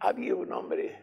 había un hombre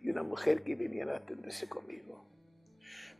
y una mujer que venían a atenderse conmigo.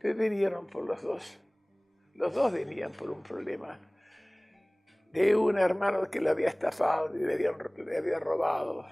Vinieron por los dos. Los dos venían por un problema de un hermano que le había estafado y le, había robado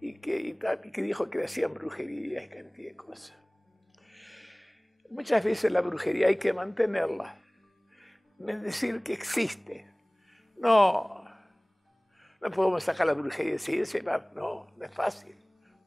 y que, y, que dijo que le hacían brujería y cantidad de cosas. Muchas veces la brujería hay que mantenerla, es decir, que existe. No, no podemos sacar la brujería y decir, no, no es fácil,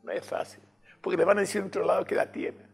no es fácil, porque le van a decir a otro lado que la tienen,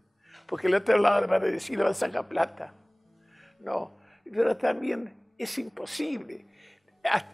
porque el otro lado le van a decir, le van a sacar plata. No, pero también es imposible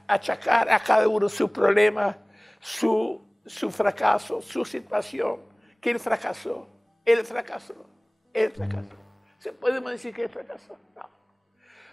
achacar a cada uno su problema, su, su fracaso, su situación, que él fracasó, él fracasó, él fracasó. ¿Se podemos decir que él fracasó? No.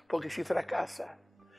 Porque si fracasa,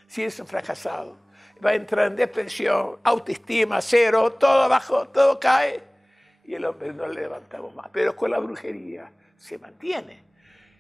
si es un fracasado, va a entrar en depresión, autoestima, cero, todo abajo, todo cae. Y el hombre no le levantamos más. Pero con la brujería se mantiene.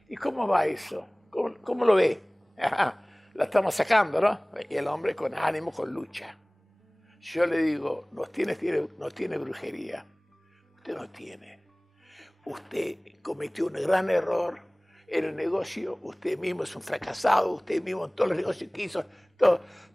¿Y cómo va eso? ¿Cómo, lo ve? la estamos sacando, ¿no? Y el hombre con ánimo, con lucha. Yo le digo, no tiene, tiene, no tiene brujería. Usted no tiene. Usted cometió un gran error en el negocio, usted mismo es un fracasado, usted mismo en todos los negocios que hizo,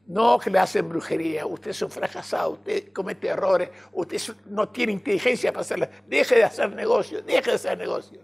no que le hacen brujería, usted es un fracasado, usted comete errores, usted no tiene inteligencia para hacerlo, deje de hacer negocio, deje de hacer negocio.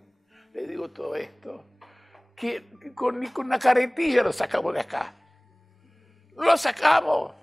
Le digo todo esto que, con, con una carretilla lo sacamos de acá. Lo sacamos.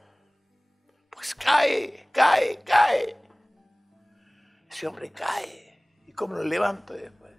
Pues cae, cae, cae. Ese hombre cae. ¿Y cómo lo levanto después?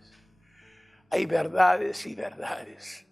Hay verdades y verdades.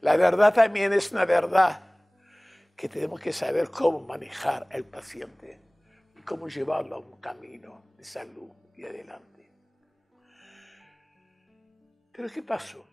La verdad también es una verdad que tenemos que saber cómo manejar al paciente y cómo llevarlo a un camino de salud y adelante. Pero ¿qué pasó?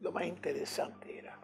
lo más interesante era.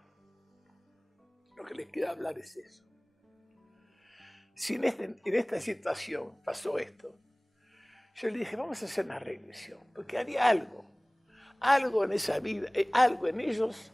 Lo que les quiero hablar es eso. Si en, este, en esta situación pasó esto, yo le dije, vamos a hacer una regresión, porque había algo, algo en esa vida, eh, algo en ellos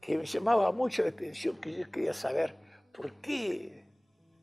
que me llamaba mucho la atención, que yo quería saber por qué,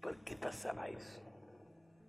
por qué pasaba eso,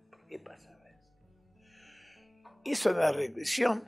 por qué pasaba eso. Hizo una regresión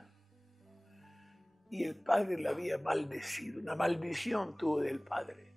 y el padre la había maldecido. Una maldición tuvo del padre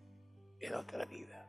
en otra vida.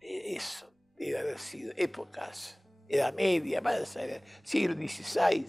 E, eso debe haber sido épocas, Edad Media, más siglo XVI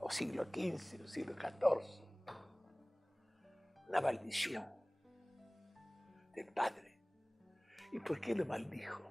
o siglo XV o siglo XIV. Una maldición del padre. ¿Y por qué lo maldijo?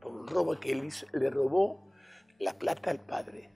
Por un robo que él hizo, le robó la plata al padre.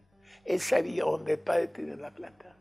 Él sabía dónde el padre tenía la plata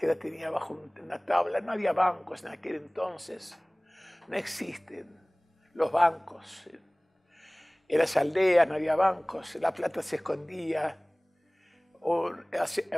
que la tenía bajo una tabla. No había bancos en aquel entonces. No existen los bancos. En las aldeas no había bancos. La plata se escondía o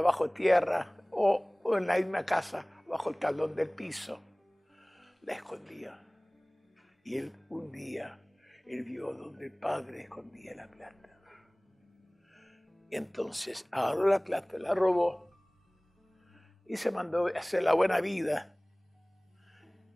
bajo tierra o, en la misma casa, bajo el talón del piso. La escondía. Y él un día, él vio donde el padre escondía la plata. Entonces agarró la plata, la robó y se mandó a hacer la buena vida.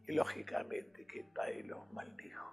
Y lógicamente que el padre lo maldijo.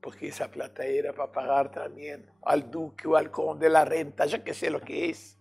Porque esa plata era para pagar también al duque o al conde la renta, yo que sé lo que es.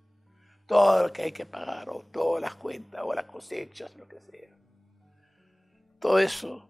Todo lo que hay que pagar, o todas las cuentas, o las cosechas, lo que sea. Todo eso,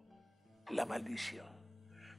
la maldición.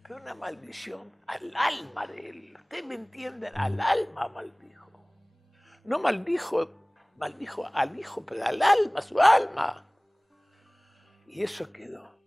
Pero una maldición al alma de él. ¿Ustedes me entienden? Al alma maldijo. No maldijo maldijo al hijo, pero al alma, su alma. Y eso quedó,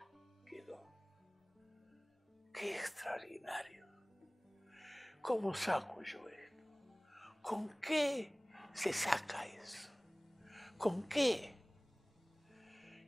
quedó. Qué extraordinario. ¿Cómo saco yo esto? ¿Con qué se saca eso? ¿Con qué?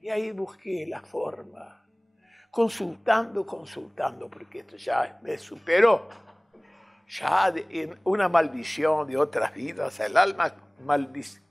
Y ahí busqué la forma, consultando, consultando, porque esto ya me superó. Ya una maldición de otras vidas, el alma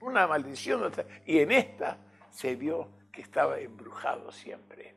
una maldición, y en esta se vio que estaba embrujado siempre.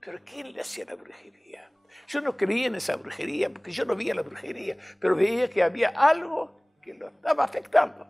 Pero ¿quién le hacía la brujería? Yo no creía en esa brujería, porque yo no veía la brujería, pero veía que había algo que lo estaba afectando,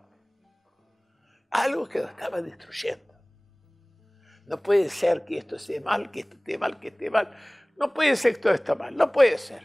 algo que lo estaba destruyendo. No puede ser que esto esté mal, que esto esté mal, que esté mal. No puede ser que todo esté mal, no puede ser.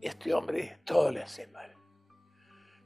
Este hombre todo le hace mal.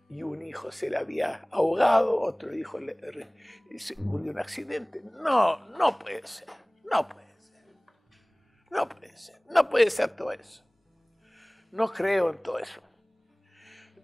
y un hijo se le había ahogado, otro hijo le, se murió un accidente. No, no puede ser, no puede ser, no puede ser, no puede ser todo eso. No creo en todo eso.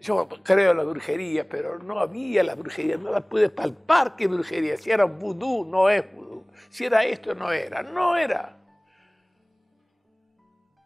Yo creo en la brujería, pero no había la brujería, no la pude palpar qué brujería. Si era vudú, no es vudú. Si era esto, no era. No era.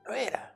No era.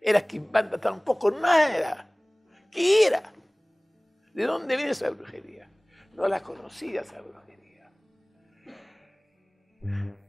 Era Kimbanda tampoco, no era. ¿Qué era? ¿De dónde viene esa brujería? No la conocía esa brujería.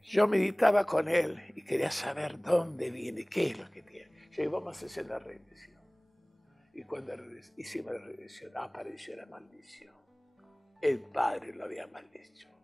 Yo meditaba con él y quería saber dónde viene, qué es lo que tiene. Yo digo, vamos a hacer la regresión. Y cuando hicimos la regresión, apareció la maldición. El padre lo había maldicho.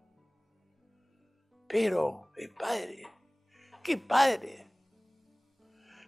Pero el padre, ¿qué padre?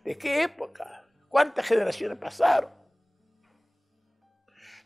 ¿De qué época? ¿Cuántas generaciones pasaron?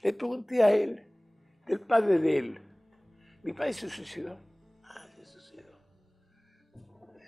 Le pregunté a él, del padre de él. Mi padre se suicidó. Ah, se suicidó.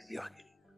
Dios querido.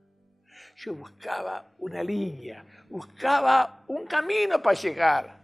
Yo buscaba una línea, buscaba un camino para llegar.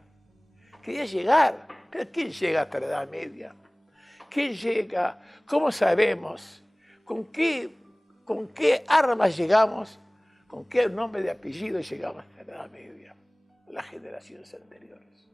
Quería llegar. Pero ¿quién llega hasta la Edad Media? ¿Quién llega? ¿Cómo sabemos? ¿Con qué, con qué armas llegamos? ¿Con qué nombre de apellido llegamos hasta la Edad Media? Las generaciones anteriores.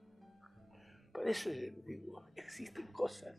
Por eso yo digo, existen cosas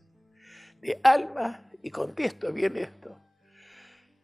de alma, y contesto bien esto,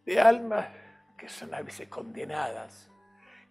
de almas que son a veces condenadas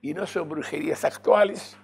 y no son brujerías actuales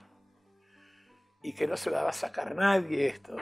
y que no se la va a sacar nadie esto.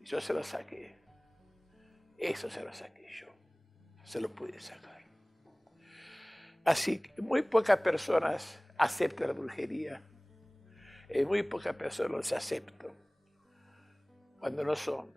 Yo se lo saqué. Eso se lo saqué yo. Se lo pude sacar. Así que muy pocas personas aceptan la brujería. Y muy pocas personas se aceptan cuando no son.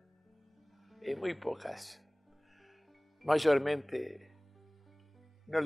Y muy pocas. Mayormente no,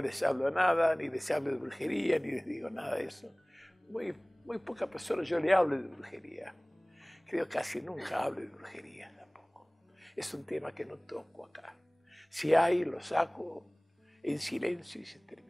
les hablo nada, ni les hablo de brujería, ni les digo nada de eso. Muy, muy pocas personas yo le hablo de brujería. Creo que casi nunca hablo de brujería tampoco. Es un tema que no toco acá. Si hay, lo saco en silencio y se termina.